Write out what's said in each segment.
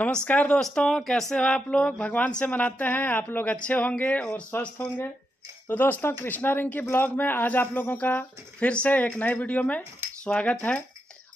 नमस्कार दोस्तों, कैसे हो आप लोग? भगवान से मनाते हैं, आप लोग अच्छे होंगे और स्वस्थ होंगे। तो दोस्तों, कृष्णा रिंकी ब्लॉग में आज आप लोगों का फिर से एक नए वीडियो में स्वागत है।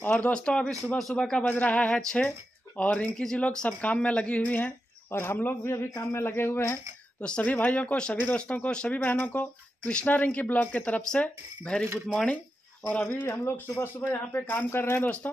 और दोस्तों, अभी सुबह सुबह का बज रहा है छः और रिंकी जी लोग सब काम में लगी हुई हैं और हम लोग भी अभी काम में लगे हुए हैं। तो सभी भाइयों को, सभी दोस्तों को, सभी बहनों को कृष्णा रिंग की ब्लॉग की तरफ़ से वेरी गुड मॉर्निंग और अभी हम लोग सुबह सुबह यहाँ पे काम कर रहे हैं दोस्तों,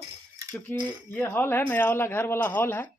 क्योंकि ये हॉल है नया वाला घर वाला हॉल है।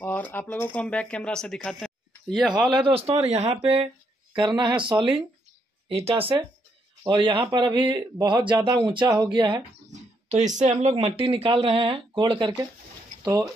और आप लोगों को हम बैक कैमरा से दिखाते हैं। ये हॉल है दोस्तों, और यहाँ पे करना है सॉलिंग ईटा से। और यहाँ पर अभी बहुत ज़्यादा ऊँचा हो गया है तो इससे हम लोग मट्टी निकाल रहे हैं कोड़ करके। तो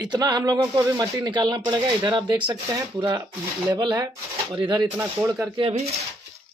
इतना हम लोगों को अभी मट्टी निकालना पड़ेगा। इधर आप देख सकते हैं, पूरा लेवल है, और इधर इतना कोड़ करके अभी,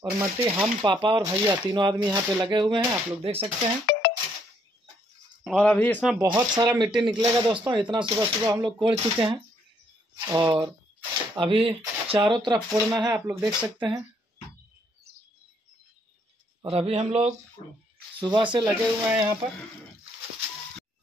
और मट्टी हम पापा और भैया तीनों आदमी यहाँ पे लगे हुए हैं, आप लोग देख सकते हैं। और अभी इसमें बहुत सारा मिट्टी निकलेगा दोस्तों इतना सुबह सुबह हम लोग कोड़ चुके हैं। और अभी चारों तरफ़ कोड़ना है आप लोग देख सकते हैं। और अभी हम लोग सुबह से लगे हुए हैं यहाँ पर।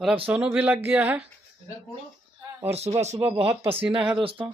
और अब सोनू भी लग गया है। और सुबह सुबह बहुत पसीना है दोस्तों।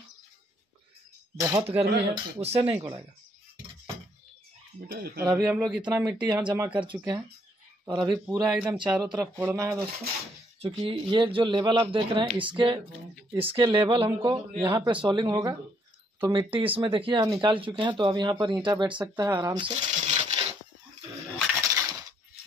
बहुत गर्मी है उससे नहीं कोड़ेगा और अभी हम लोग इतना मिट्टी यहाँ जमा कर चुके हैं। और अभी पूरा एकदम चारों तरफ़ कोड़ना है दोस्तों। क्योंकि ये जो लेवल आप देख रहे हैं, इसके इसके लेवल हमको यहाँ पे सोलिंग होगा। तो मिट्टी इसमें देखिए, हम निकाल चुके हैं तो अब यहाँ पर ईंटा बैठ सकता है आराम से।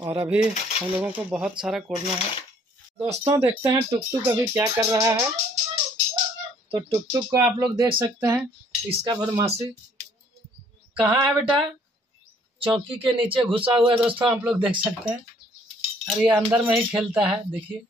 और अभी हम लोगों को बहुत सारा कोड़ना है। दोस्तों, देखते हैं टुक टुक अभी क्या कर रहा है। तो टुक टुक को आप लोग देख सकते हैं, इसका बदमाशी। कहाँ है बेटा? चौकी के नीचे घुसा हुआ है दोस्तों आप लोग देख सकते हैं। और ये अंदर में ही खेलता है देखिए।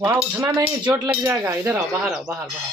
वहाँ उठना नहीं चोट लग जाएगा। इधर आओ बाहर आओ बाहर बाहर।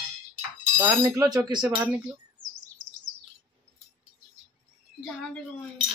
बाहर निकलो चौकी से बाहर निकलो।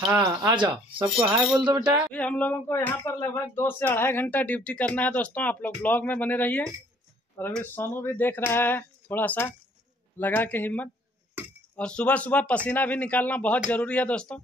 हाँ आ जाओ। सबको हाय बोल दो बेटा। अभी हम लोगों को यहाँ पर लगभग दो से अढ़ाई घंटा ड्यूटी करना है दोस्तों। आप लोग ब्लॉग में बने रहिए। और अभी सोनू भी देख रहा है थोड़ा सा लगा के हिम्मत। और सुबह सुबह पसीना भी निकालना बहुत ज़रूरी है दोस्तों।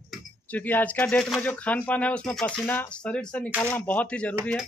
क्योंकि आज का डेट में जो खान पान है, उसमें पसीना शरीर से निकालना बहुत ही ज़रूरी है।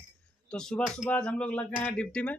तो सुबह सुबह आज हम लोग लग गए हैं ड्यूटी में,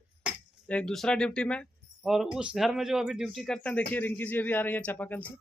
एक दूसरा ड्यूटी में, और उस घर में जो अभी ड्यूटी करते हैं, देखिए रिंकी जी अभी आ रही है चापाकल से,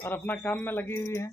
और अपना काम में लगी हुई है।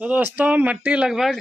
तो दोस्तों, मट्टी लगभग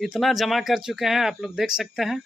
इतना जमा कर चुके हैं, आप लोग देख सकते हैं।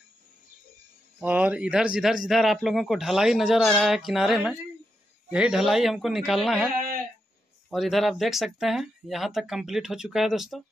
और इधर जिधर जिधर आप लोगों को ढलाई नज़र आ रहा है किनारे में। यही ढलाई हमको निकालना है। और इधर आप देख सकते हैं, यहाँ तक कंप्लीट हो चुका है दोस्तों।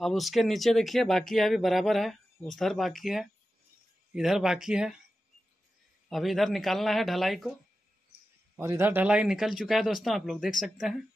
अब उसके नीचे देखिए, बाकी अभी बराबर है, उधर बाकी है, इधर बाकी है। अभी इधर निकालना है ढलाई को, और इधर ढलाई निकल चुका है दोस्तों, आप लोग देख सकते हैं।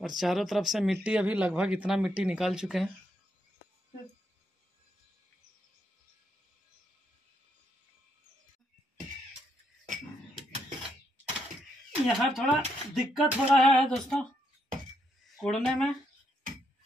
और चारों तरफ़ से मिट्टी अभी लगभग इतना मिट्टी निकाल चुके हैं। यहाँ थोड़ा दिक्कत हो रहा है दोस्तों कोड़ने में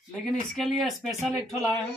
लेकिन इसके लिए स्पेशल एक ठो लाए हैं।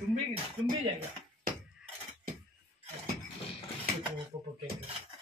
तुम भी तुम भी जाएगा।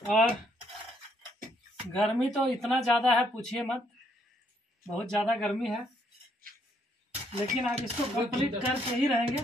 और गर्मी तो इतना ज़्यादा है पूछिए मत। बहुत ज़्यादा गर्मी है लेकिन आज इसको कंप्लीट करके ही रहेंगे।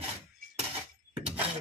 तो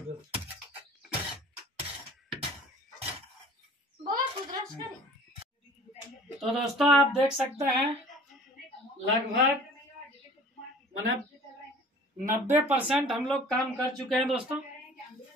दोस्तों, आप देख सकते हैं, लगभग मैंने नब्बे परसेंट हम लोग काम कर चुके हैं दोस्तों।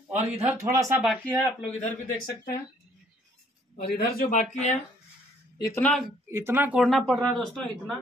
और इधर थोड़ा सा बाकी है, आप लोग इधर भी देख सकते हैं। और इधर जो बाकी है, इतना इतना कोड़ना पड़ रहा है दोस्तों, इतना।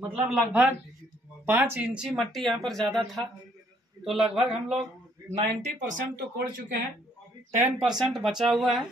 मतलब लगभग पाँच इंची मट्टी यहाँ पर ज़्यादा था। तो लगभग हम लोग नाइन्टी परसेंट तो खोल चुके हैं, टेन परसेंट बचा हुआ है,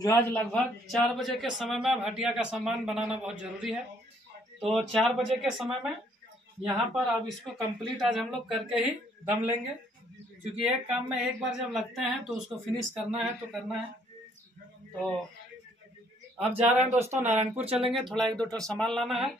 जो आज लगभग चार बजे के समय में हटिया का सामान बनाना बहुत ज़रूरी है। तो चार बजे के समय में यहाँ पर अब इसको कंप्लीट आज हम लोग करके ही दम लेंगे, क्योंकि एक काम में एक बार जब लगते हैं तो उसको फिनिश करना है तो करना है। तो अब जा रहे हैं दोस्तों, नारायणपुर चलेंगे, थोड़ा एक दो टो सामान लाना है,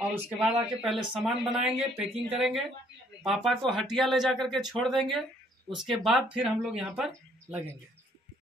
और उसके बाद आके पहले सामान बनाएँगे पैकिंग करेंगे। पापा को हटिया ले जा करके छोड़ देंगे उसके बाद फिर हम लोग यहाँ पर लगेंगे।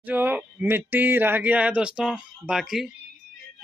जो मिट्टी रह गया है दोस्तों, बाकी,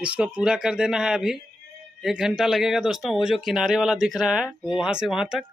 इसको पूरा कर देना है अभी। एक घंटा लगेगा दोस्तों, वो जो किनारे वाला दिख रहा है, वो वहाँ से वहाँ तक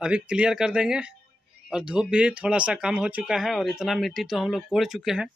अभी क्लियर कर देंगे। और धूप भी थोड़ा सा कम हो चुका है और इतना मिट्टी तो हम लोग कोड़ चुके हैं।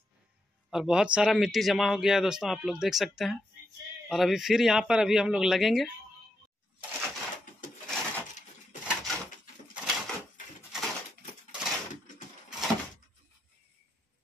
और बहुत सारा मिट्टी जमा हो गया है दोस्तों, आप लोग देख सकते हैं। और अभी फिर यहाँ पर अभी हम लोग लगेंगे।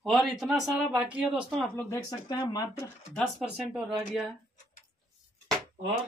और इतना सारा बाकी है दोस्तों, आप लोग देख सकते हैं, मात्र दस परसेंट और रह गया है। और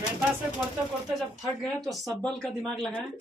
मेहता से पढ़ते पढ़ते जब थक गए तो सब्बल का दिमाग लगाएँ।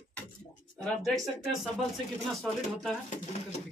और आप देख सकते हैं, सब्बल से कितना सॉलिड होता है।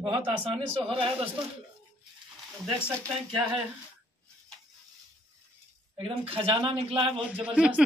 बहुत आसानी से हो रहा है दोस्तों। देख सकते हैं क्या है। एकदम खजाना निकला है, बहुत ज़बरदस्त।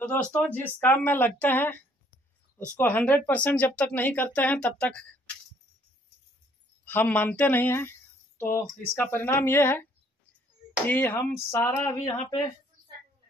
तो दोस्तों, जिस काम में लगते हैं, उसको हंड्रेड परसेंट जब तक नहीं करते हैं, तब तक हम मानते नहीं हैं। तो इसका परिणाम ये है कि हम सारा अभी यहाँ पे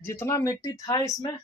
जितना मिट्टी था इसमें,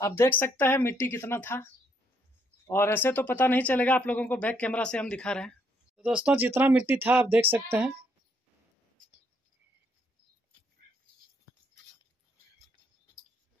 आप देख सकते हैं मिट्टी कितना था। और ऐसे तो पता नहीं चलेगा, आप लोगों को बैक कैमरा से हम दिखा रहे हैं। तो दोस्तों, जितना मिट्टी था, आप देख सकते हैं।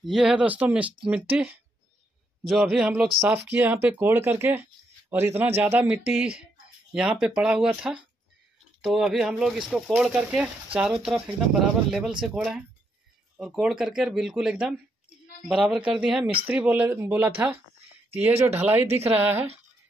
ये है दोस्तों मिट्टी, जो अभी हम लोग साफ़ किए यहाँ पे कोड़ करके, और इतना ज़्यादा मिट्टी यहाँ पे पड़ा हुआ था। तो अभी हम लोग इसको कोड़ करके चारों तरफ़ एकदम बराबर लेवल से कोड़ा है। और कोड़ करके बिल्कुल एकदम बराबर कर दिए हैं। मिस्त्री बोले, बोला था कि ये जो ढलाई दिख रहा है,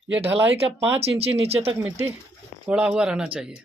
ये ढलाई का पाँच इंची नीचे तक मिट्टी कोड़ा हुआ रहना चाहिए।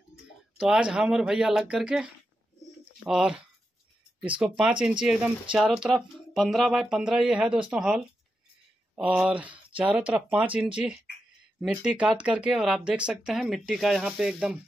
तो आज हम और भैया लग करके और इसको पाँच इंची एकदम चारों तरफ़, पंद्रह बाय पंद्रह ये है दोस्तों हॉल। और चारों तरफ़ पाँच इंची मिट्टी काट करके और आप देख सकते हैं मिट्टी का यहाँ पे एकदम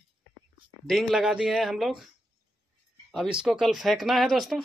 डिंग लगा दिए हैं हम लोग। अब इसको कल फेंकना है दोस्तों।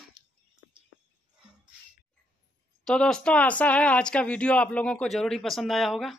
तो दोस्तों आशा है आज का वीडियो आप लोगों को ज़रूर ही पसंद आया होगा।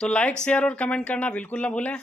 तो लाइक शेयर और कमेंट करना बिल्कुल ना भूलें।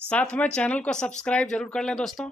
साथ में चैनल को सब्सक्राइब ज़रूर कर लें दोस्तों।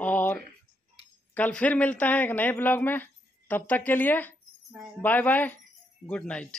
और कल फिर मिलते हैं एक नए ब्लॉग में। तब तक के लिए बाय बाय गुड नाइट।